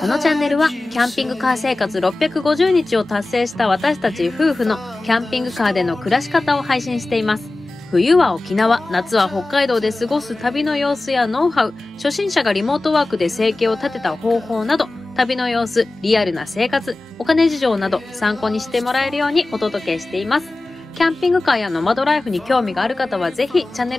このチャンネルはキャンピングカー生活650日を達成した私たち夫婦のキャンピングカーでの暮らし方を配信しています。冬は沖縄夏は北海道で過ごす旅の様子やノウハウ初心者がリモートワークで生計を立てた方法など旅の様子リアルな生活お金事情など参考にしてもらえるようにお届けしています。キャンピングカーやノマドライフに興味がある方はぜひチャンネ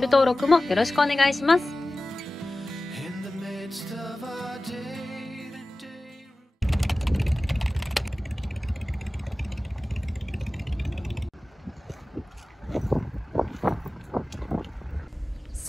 ル登録もよろしくお願いします。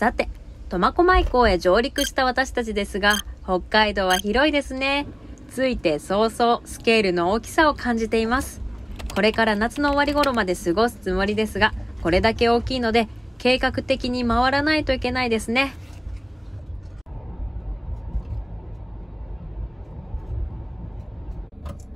さて、苫小牧港へ上陸した私たちですが、北海道は広いですね。ついて早々、スケールの大きさを感じています。これから夏の終わり頃まで過ごすつもりですが、これだけ大きいので、計画的に回らないといけないですね。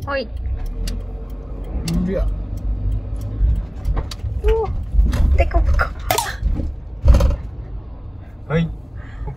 はい。いや、でこぼこ。はい。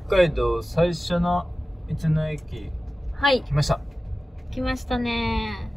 北海道最初の道の駅はい。来ました。来ましたね。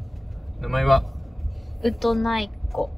名前は、うとないこ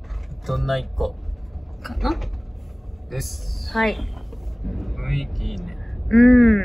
どんないこかな？です。はい。雰囲気いいね。うん。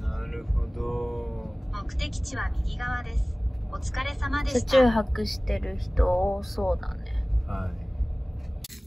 なるほど。目的地は右側です。お疲れ様で車した。中泊してる人多そうだね。はい。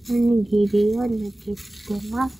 おにぎりを抜きしてます。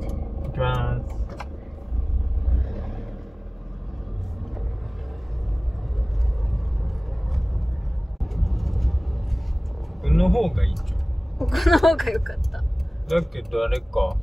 行きます。この方がいいじここの方が良かった。だけどあれか。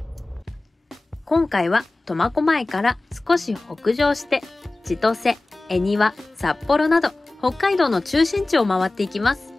今回は苫小牧から少し北上して千歳、恵庭、札幌など北海道の中心地を回っていきます。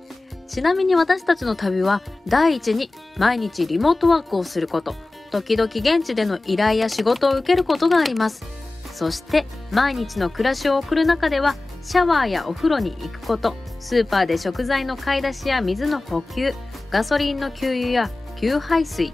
ちなみに私たちの旅は第一に毎日リモートワークをすること、時々現地での依頼や仕事を受けることがあります。そして毎日の暮らしを送る中ではシャワーやお風呂に行くこと、スーパーで食材の買い出しや水の補給、ガソリンの給油や給排水、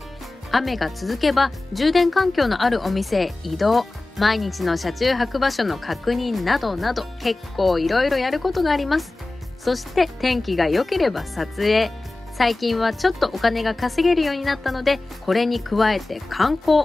雨が続けば充電環境のあるお店へ移動。毎日の車中泊場所の確認などなど結構いろいろやることがあります。そして天気が良ければ撮影。最近はちょっとお金が稼げるようになったのでこれに加えて観光。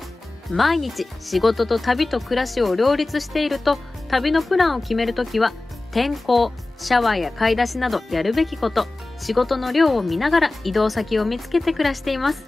毎日仕事と旅と暮らしを両立していると旅のプランを決めるときは天候シャワーや買い出しなどやるべきこと仕事の量を見ながら移動先を見つけて暮らしています。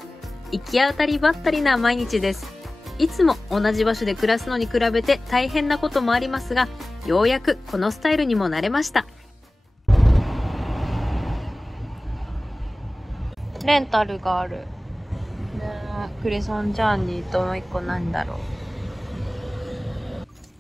行き当たりばったりな毎日です。いつも同じ場所で暮らすのに比べて大変なこともありますが、ようやくこのスタイルにも慣れました。レンタルがある。ねえクリソンジャーニーともう一個なんだろう。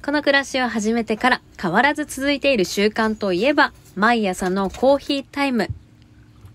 この暮らしを始めてから変わらず続いている習慣といえば、毎朝のコーヒータイム、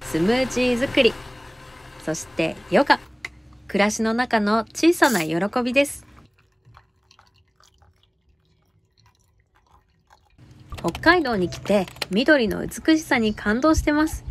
スムージー作り、そしてヨガ。暮らしの中の小さな喜びです。北海道に来て緑の美しさに感動してます。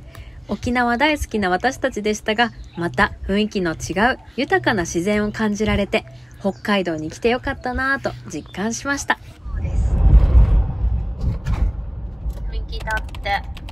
沖縄大好きな私たちでしたが、また雰囲気の違う豊かな自然を感じられて、北海道に来てよかったなぁと実感しました。右だって。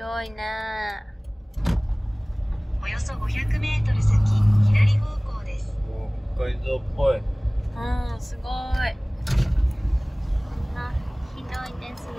広いねおよそ500メートル先、左方向です。お北海道っぽい。うん、すごい。こんな広いですよ。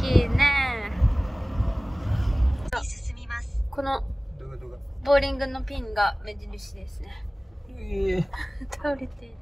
大きいね。に進みます。このボーリングのピンが目印ですね。ええ 倒れて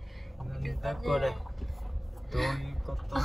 なんだこれ。どういうこと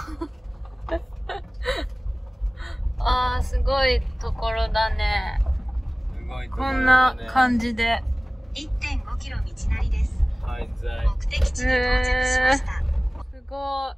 あー、すごいところだね。すごいとこころんなだね感じで。1.5キロ道なりです。はい、在。目的地に到着しました。すごい。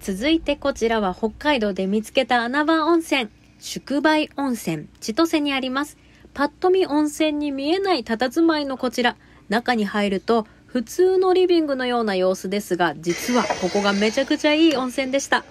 続いてこちらは北海道で見つけた穴場温泉、宿梅温泉、千歳にあります。パッと見温泉に見えない佇まいのこちら。中に入ると普通のリビングのような様子ですが、実はここがめちゃくちゃいい温泉でした。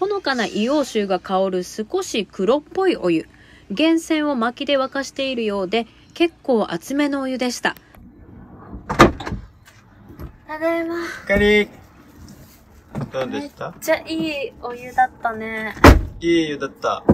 ほのかな硫黄臭が香る少し黒っぽいお湯。源泉を薪で沸かしているようで、結構厚めのお湯でした。ただいま。かりどうでした？めっちゃいいお湯だったね。いい湯だった。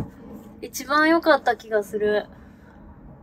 一番良かった気がする。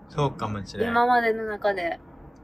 そうかもしれん。今までの中で。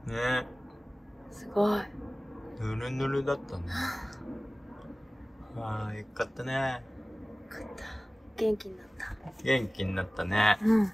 ねすごい。ぬるぬるだったね。ああ、よかったね。よかった。元気になった。元気になったね。うん。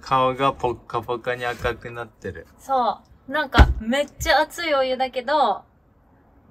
顔がポッカポカに赤くなってる。そう。なんか、めっちゃ熱いお湯だけど、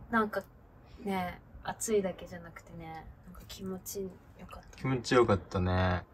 なんか、ね、熱いだけじゃなくてね、なんか気持ちよかっ気持ちよかったね。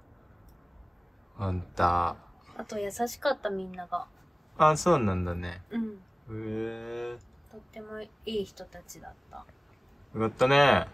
あんた。た。あと優しかったみんなが。あ、そうなんだね。うん。へえとってもいい人たちだった。よかったね。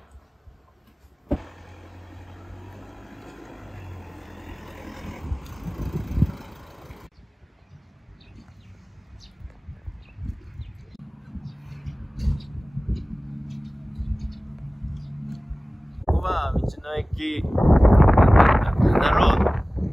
ここは道の駅、花ロード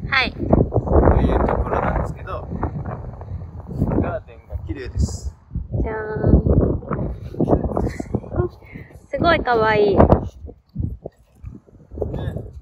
はい。というところなんですけど、ガーデンが綺麗です。じゃーん。すごいかわいい。ね、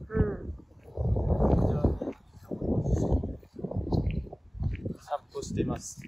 うん。散歩してます。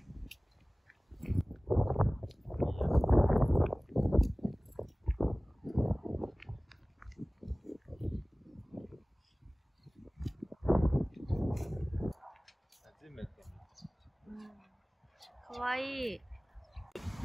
かわいい。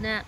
ね。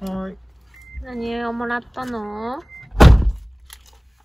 はい。何をもらったの？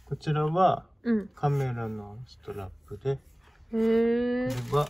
こちらはうん。カメラのストラップで、へえこ。れは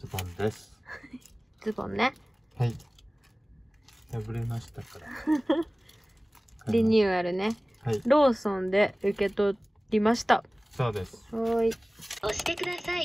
ズボンです。ズボンね。はい。破れましたから。リニューアルね。はい。ローソンで受け取りました。そうです。はーい。押してください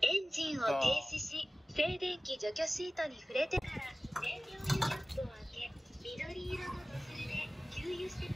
エンジンを停止し静電気除去シートに触れてから燃料油キャップを開け緑色のノズルで給油して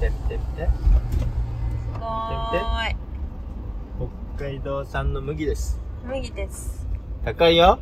てってって。すごーい。北海道産の麦です。麦です。高いよ。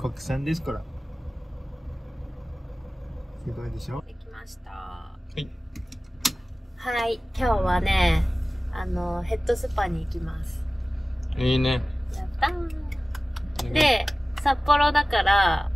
国産ですから。すごいでしょ？できました。はい。はい。今日はね、あの、ヘッドスパに行きます。いいね。やったー。で、札幌だから、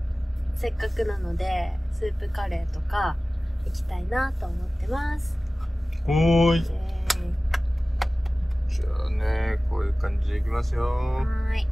せっかくなので、スープカレーとか行きたいなと思ってます。おーい。じゃあね、こういう感じでいきますよ。はーい。はい。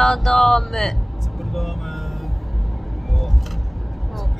札幌ドーム。札幌ドーム。も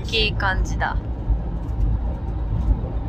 大きい感じだ。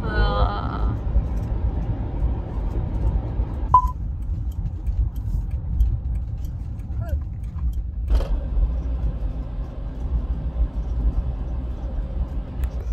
うわ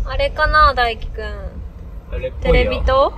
ーあれかな大輝くん。テレビ塔？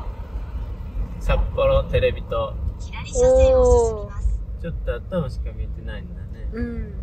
札幌テレビと、左車線を進みますちょっと頭しか見えてないんだね。うん。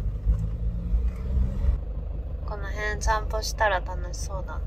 この辺散歩したら楽しそうだね。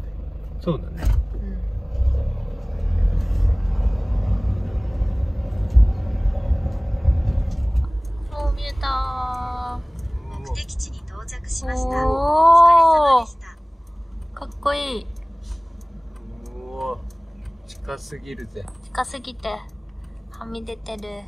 そうだね。うん。もう見えた。目的地に到着しました。お疲れ様でした。かっこいい。うわ近すぎるぜ。近すぎてはみ出てる。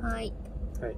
はい。はい。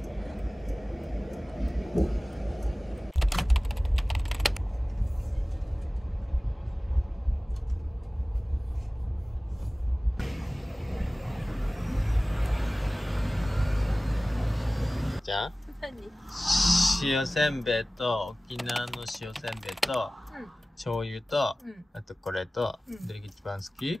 塩せんべいと沖縄の塩せんべいとうん。醤油とうん。あとこれと、うんどれが一番好き？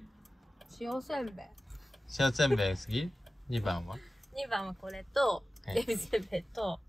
塩せんべい。塩せんべい好き ?2 番は？2番はこれと、はいエビせんべいと、はい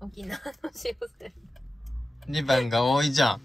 沖縄の塩せんべい。2番が多いじゃん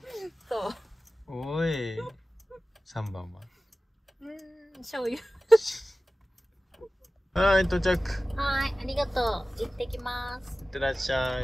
そう。おい3番は？うーん、醤油。はい到着いはーい、ありがとう。行ってきます。ってらっしゃい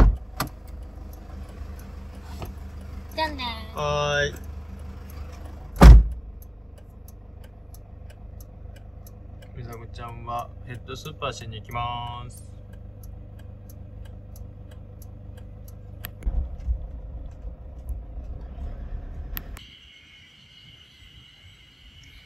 じゃあね。はーい。みさこちゃんはヘッドスーパーしに行きます。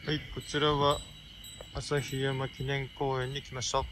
はいこちらは旭山記念公園に来ました。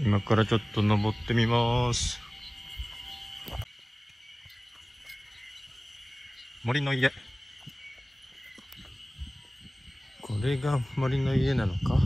今からちょっと登ってみます。森の家。これが森の家なのか？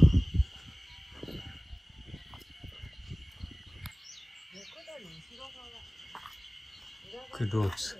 クローズ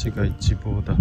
ちが一望だ。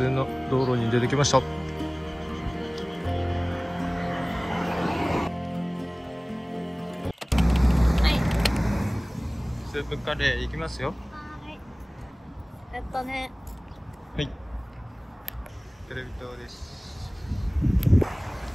通の道路に出てきましたはい。スープカレーいきますよはーい。やったね。はいテレビ塔です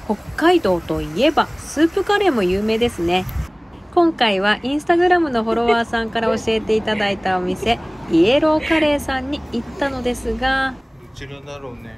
北海道といえばスープカレーも有名ですね今回はインスタグラムのフォロワーさんから教えていただいたお店イエローカレーさんに行ったのですがどちらだろうね。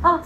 あ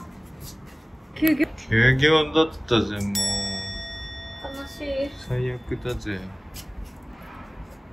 休業？休業だったぜもう。悲しい。最悪だぜ。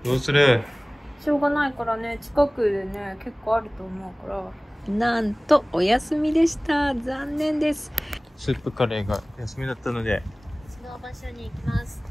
どうする？しょうがないからね近くでね結構あると思うから。なんとお休みでした。残念です。スープカレーが休みだったので。違う場所に行きます。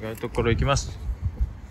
違うところ行きます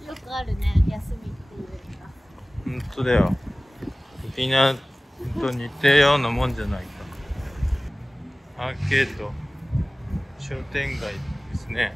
よくあるね休みっていうのが本当だよ。沖縄と似てようなもんじゃないか。アーケード商店街ですね。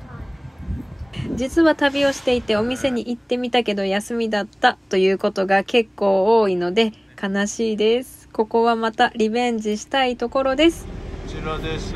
実は旅をしていてお店に行ってみたけど休みだったということが結構多いので悲しいです。ここはまたリベンジしたいところです。こちらです。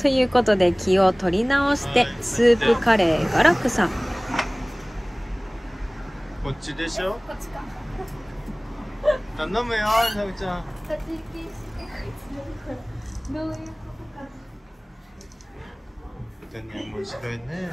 ということで気を取り直してスープカレーガラクさんこっちでしょ？こっちか。頼むよなぐちゃん。立ち消しどういうことか本当に面白いね。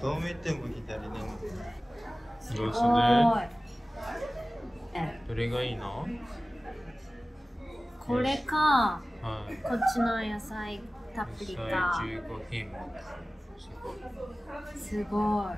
どう見ても左する。どれがいいの？これか。はい。こっちの野菜たっぷり野か菜15品目。すごいすごい。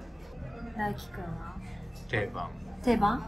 大輝くんは？定番。定番？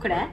これ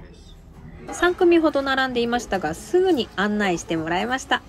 ？3組ほど並んでいましたがすぐに案内してもらいました。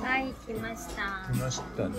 はい来ました。来ましたね。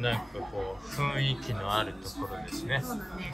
なんかこう雰囲気のあるところですね。そうだね。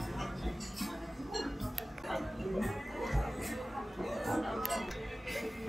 こ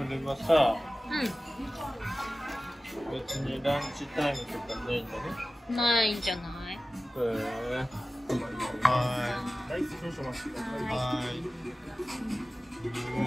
れはさう別にランチタイムとかないんだね。ん。ないんじゃない？へえはい。はい失礼しますはい。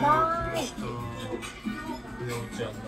はーいレオちゃんの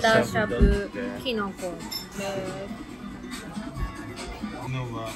豚しゃぶきのこ。のは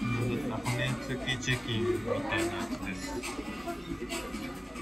うん骨付きチキンみたいなやつです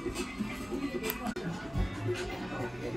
よ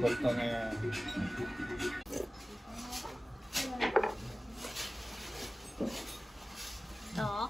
かったね。どう？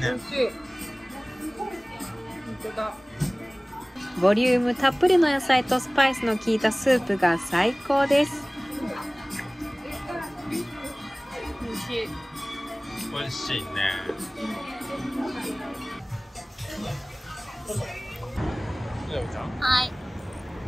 ねボリュームたっぷりの野菜とスパイスの効いたスープが最高です。美味しいね。はい、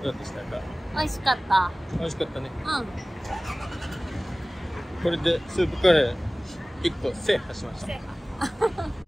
どうでしたか？美味しかった。美味しかったね。うん。これでスープカレー1個制覇しました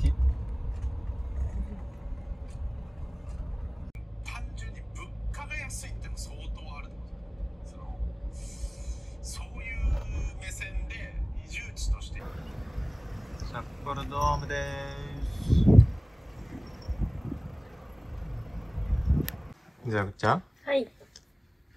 じゃあちゃんはい。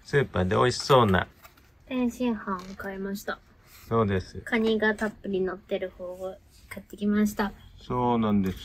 スーパーで美味しそうな天津飯を買いました。そうですカニがたっぷり乗ってる方を買ってきました。そうなんです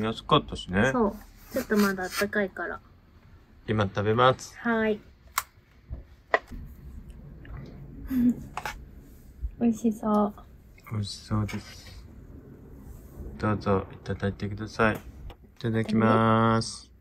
安かったしねそう。ちょっとまだあったかいから。今食べますはい。美味しそう。美味しそうですどうぞいただいてくださいいただきます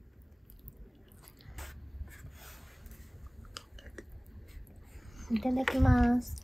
いただきます。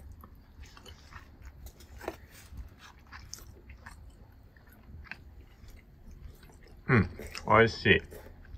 うん美味しい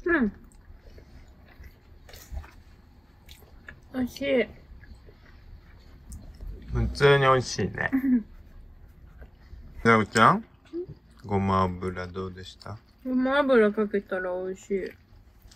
うん。美味しい。普通に美味しいねなおちゃん？ごま油どうでした？ごま油かけたら美味しい。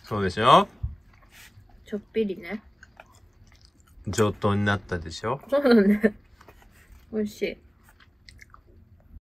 そうでしょ？ちょっぴりね。上等になったでしょ？そうだね。美味しい。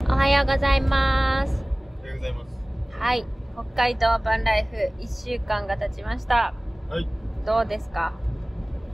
おはようございます。おはようございますはい。北海道バンライフ1週間が経ちました。はいどうですか？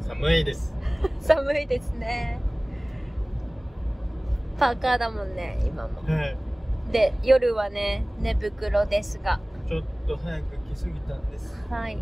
寒いです 寒いですね。パーカーだもんね、今も。はいで、夜はね、寝袋ですが。ちょっと早く来すぎたんですはい。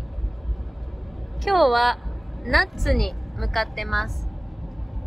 今日は、ナッツに向かってます。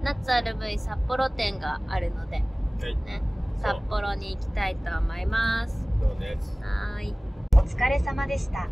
ナッツ RV 札幌店があるので、はいね、札幌に行きたいと思います。そうですはーい。お疲れ様でした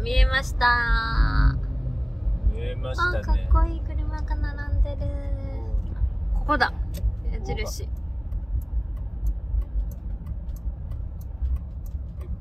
見えました見えましあ、たねかっこいい車が並んでる。ここだ。矢印。いっ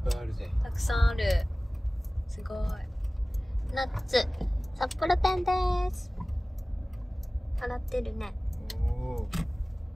ぱいあるぜたくさんある。すごい。ナッツ、札幌店です。洗ってるね。おお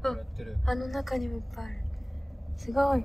うんやってるあの中にもいっぱいある。すごい。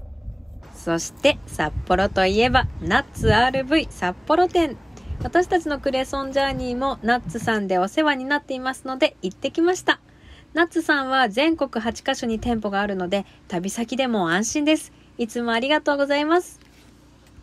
そして、札幌といえば、ナッツ RV 札幌店。私たちのクレソンジャーニーもナッツさんでお世話になっていますので、行ってきました。ナッツさんは全国8カ所に店舗があるので、旅先でも安心です。いつもありがとうございます。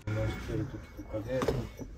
なん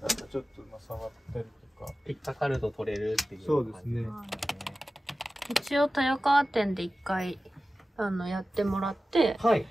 かちょっとまあ触ったりとか引っかかると取れるっていうそうですね一応豊川店で一回、あの、やってもらって、はい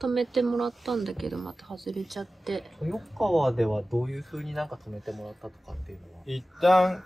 止めてもらったんだけど、また外れちゃって。豊川ではどういう風になんか止めてもらったとかっていうのは？一旦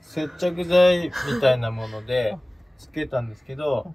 接着剤みたいなものでつけたんですけど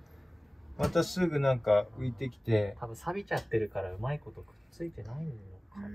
またすぐなんか浮いてきて、多分錆びちゃってるからうまいことくっついてないのかな。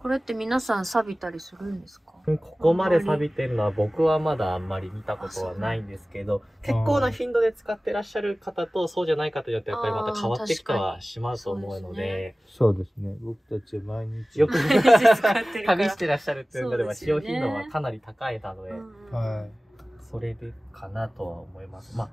これって皆さん錆びたりするんですか？ここまで錆びてるのは僕はまだあんまり見たことはないんですけど、結構な頻度で使ってらっしゃる方とそうじゃない方によってやっぱりまた変わってきてはしまうと思うので、そうですね。僕たちは毎日。よく毎日使ってるから 試してらっしゃるっていうのでは使用頻度はかなり高いなので、はい。それでかなとは思います。まあ、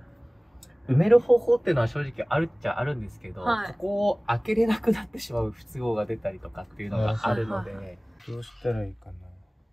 埋める方法っていうのは正直あるっちゃあるんですけど、はいここを開けれなくなってしまう不都合が出たりとかっていうのがあるので、はいはいどうしたらいいかな。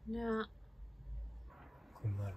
ね困るわ。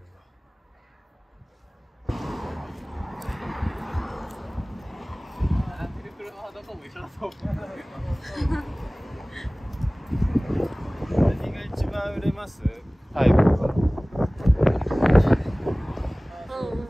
車はどこも一緒だと思何が一番売れます？タイプが。うんうんうん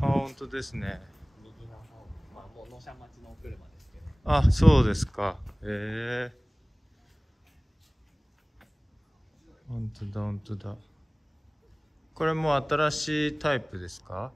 あ、本当ですね。右の方、まあもう納車待ちのお車ですけど。あ、そうですか。ええ本当だ、本当だ。これもう新しいタイプですか？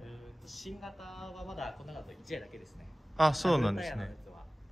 えーと新型はまだこの中だと1台だけですね。あ、そうなんですね。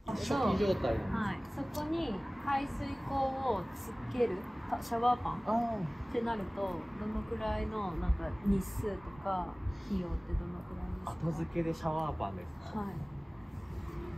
ダブルタイヤのやつは。初期状態。はい、そこに排水口をつけるたシャワーパンあってなるとどのくらいのなんか日数とか費用ってどのくらいですか？後付けでシャワーパンです。はい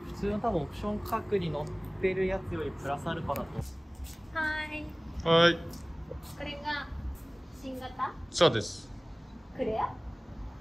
普通の多分オプション価格に載ってるやつよりプラスアルファだと。はいはい。これが新型？そうです。クレア？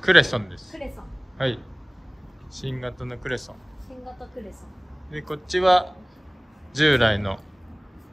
クレソンですク。レソンはい。新型のクレソン。新型クレソンで、こっちは従来の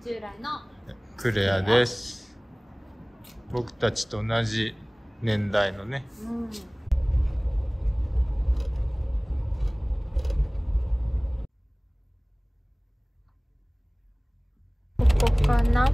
従来の？クレアです。僕たちと同じ年代のね。うんここかな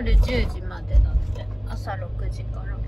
夜10時までだって。朝6時から。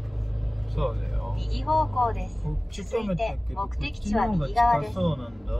そうだよ。右方向です。こっち止めたけど、目的地は右側です。そうなんだ。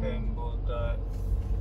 展望台。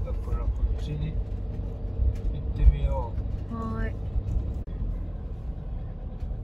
だからこっちに。行ってみよはい。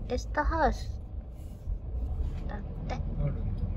レストハウスだってう。あるんだね。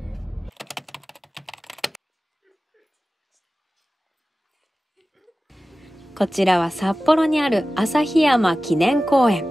こちらは札幌にある旭山記念公園。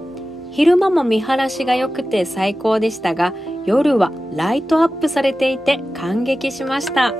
昼間も見晴らしが良くて最高でしたが夜はライトアップされていて感激しました。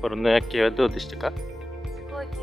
幌の夜景はどうでしたか？すごい綺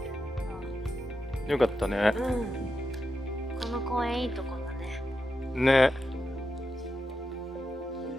麗よかったね。うん。この公園いいとこだね。ね。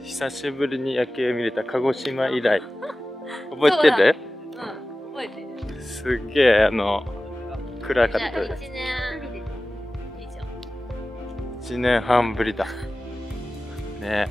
久しぶりに夜景見れた鹿児島以来。覚えてる？うん覚えてる。すっげえあの暗かった。じゃあ1年以上。1年半ぶりだ。ね。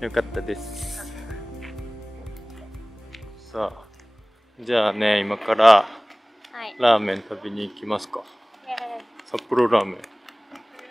よかったですさあじゃあね今からはい。ラーメン食べに行きますか。え札幌ラーメン。ー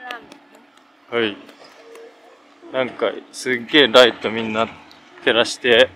ラーメン。はい。なんか、すっげえライトみんな照らして、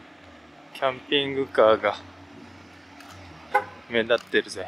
キャンピングカーが目立ってるぜ。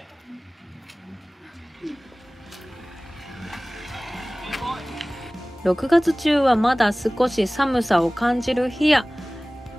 6月中はまだ少し寒さを感じる日や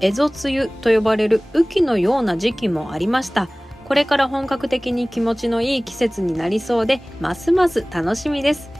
蝦夷梅雨と呼ばれる雨季のような時期もありました。これから本格的に気持ちのいい季節になりそうでますます楽しみです。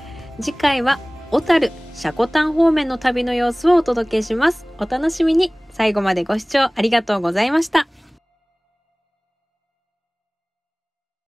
次回は小樽積丹方面の旅の様子をお届けします。お楽しみに。最後までご視聴ありがとうございました。